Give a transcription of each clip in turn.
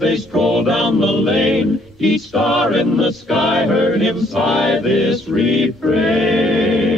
they stroll down the lane, each star in the sky heard him sigh this refrain.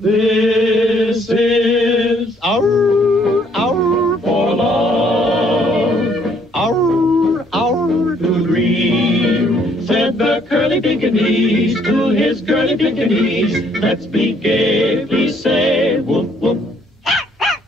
This is our, our for love, our, our to dream, said the curly Pekingese to his girly Pekingese. Let's be gay, please say, whoop, whoop.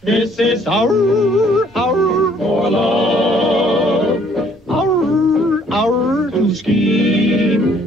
This is our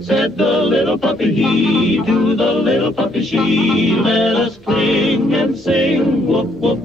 said the little puppy he to the little puppy she. Let us cling and sing, whoop, whoop.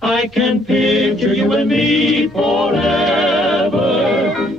I can picture you and me forever,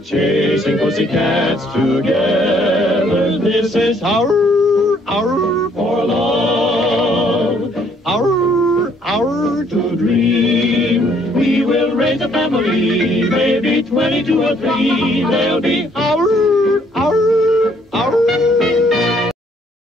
chasing pussy cats together. This is our, our for love, our, our to dream. We will raise a family, maybe 22 or three. They'll be our